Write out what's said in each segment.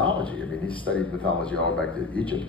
mythology. I mean, he studied mythology all back to Egypt.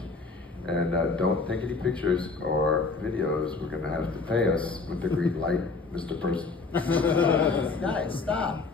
And uh, don't take any pictures or videos. We're going to have to pay us with the green light, Mr. Person. Guys, stop.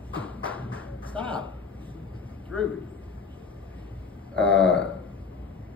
Stop. It's rude. Uh,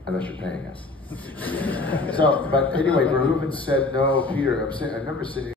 unless you're paying us. so, but anyway, Verhoeven said no, Peter. I'm saying, I remember sitting.